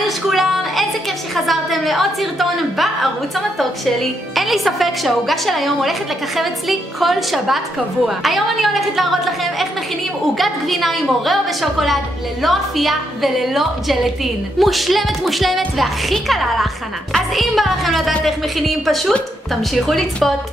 היוש כולם, איזה כיף שחזרתם לעוד סרטון בערוץ המתוק שלי. אין לי ספק שהעוגה של היום הולכת לככב אצלי כל שבת קבוע. היום אני הולכת להראות לכם איך מכינים עוגת גבינה עם אוראו ושוקולד, ללא אפייה וללא ג'לטין. מושלמת מושלמת והכי קלה להכנה. אז אם בא לכם לדעת איך מכינים פשוט, תמשיכו לצפות.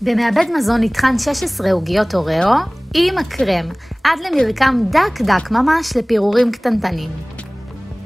במעבד מזון נטחן 16 עוגיות אוראו עם הקרם, עד למרקם דק דק ממש לפירורים קטנטנים.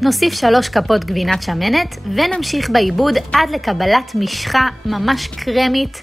נוסיף 3 כפות גבינת שמנת ונמשיך בעיבוד עד לקבלת משחה ממש קרמית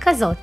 כזאת.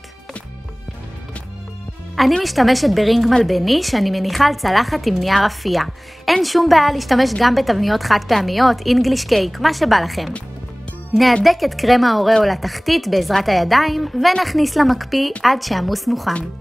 אני משתמשת ברינג מלבני שאני מניחה על צלחת עם נייר אפייה. אין שום בעיה להשתמש גם בתבניות חד פעמיות, אינגליש קייק, מה שבא לכם. נהדק את קרם האוראו לתחתית בעזרת הידיים ונכניס למקפיא עד שהמוס מוכן.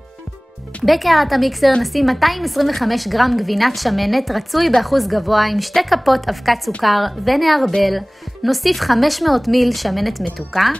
בקערת המיקסר נשים 225 גרם גבינת שמנת רצוי באחוז גבוה עם שתי כפות אבקת סוכר ונערבל, נוסיף 500 מיל שמנת מתוקה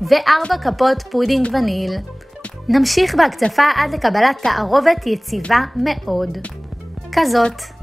ו-4 כפות פודינג וניל. נמשיך בהקצפה עד לקבלת תערובת יציבה מאוד. כזאת.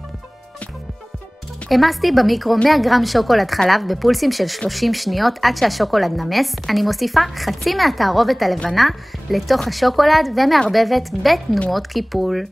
המסתי במיקרו 100 גרם שוקולד חלב בפולסים של 30 שניות עד שהשוקולד נמס. אני מוסיפה חצי מהתערובת הלבנה לתוך השוקולד ומערבבת בתנועות קיפול.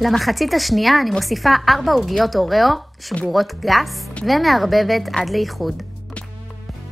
למחצית השנייה אני מוסיפה 4 עוגיות אוראו שבורות גס ומערבבת עד לאיחוד.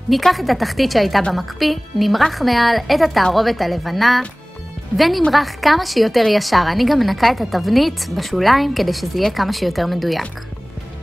ניקח את התחתית שהייתה במקפיא, נמרח מעל את התערובת הלבנה ונמרח כמה שיותר ישר. אני גם מנקה את התבנית בשוליים כדי שזה יהיה כמה שיותר מדויק.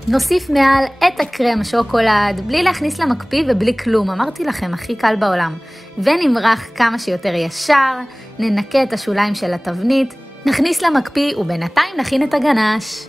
נוסיף מעל את הקרם שוקולד, בלי להכניס למקפיא ובלי כלום, אמרתי לכם, הכי קל בעולם. ונמרח כמה שיותר ישר, ננקה את השוליים של התבנית, נכניס למקפיא ובינתיים נכין את הגנש.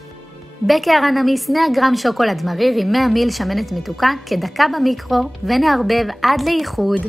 בקערה נמיס 100 גרם שוקולד מריר עם 100 מיל שמנת מתוקה כדקה במיקרו ונערבב עד לאיחוד.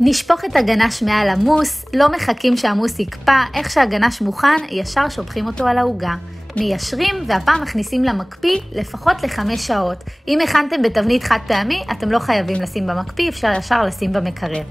נשפוך את הגנש מעל המוס, לא מחכים שהמוס יקפא, איך שהגנש מוכן, ישר שופכים אותו על העוגה. מיישרים והפעם מכניסים למקפיא לפחות לחמש שעות. אם הכנתם בתבנית חד פעמי, אתם לא חייבים לשים במקפיא, אפשר ישר לשים במקרר.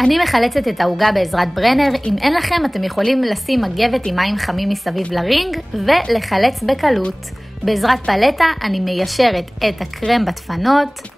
אני מחלצת את העוגה בעזרת ברנר, אם אין לכם אתם יכולים לשים מגבת עם מים חמים מסביב לרינג ולחלץ בקלות. בעזרת פלטה אני מיישרת את הקרם בדפנות,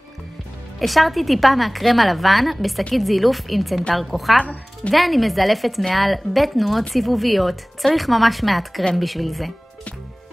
השארתי טיפה מהקרם הלבן בשקית זילוף עם צנטר כוכב, ואני מזלפת מעל בתנועות סיבוביות, צריך ממש מעט קרם בשביל זה.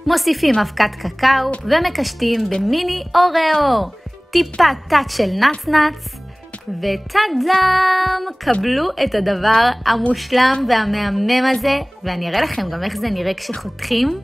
מוסיפים אבקת קקאו ומקשטים במיני אוראו, טיפה טאט של נצנץ, וטאדאם, קבלו את הדבר המושלם והמהמם הזה, ואני אראה לכם גם איך זה נראה כשחותכים.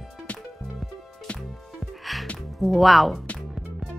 וואו,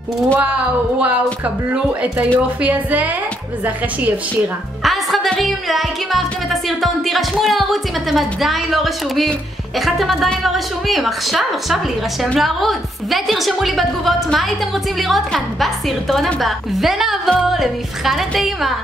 וואו, וואו, קבלו את היופי הזה, וזה אחרי שהיא הבשירה. אז חברים, לייק אם אהבתם את הסרטון, תירשמו לערוץ אם אתם עדיין לא רשומים. איך אתם עדיין לא רשומים? עכשיו, עכשיו להירשם לערוץ. ותרשמו לי בתגובות מה הייתם רוצים לראות כאן בסרטון הבא. ונעבור למבחן הטעימה.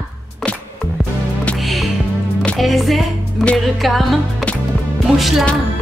איזה מרקם מושלם.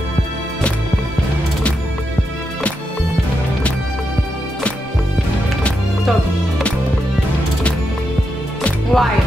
וואי.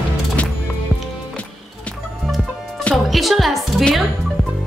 טוב, אי אפשר להסביר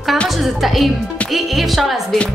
כמה שזה טעים. אי, אי אפשר להסביר.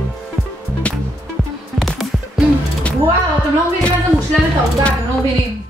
וואו, אתם לא מבינים איזה מושלמת העוגה, אתם לא מבינים.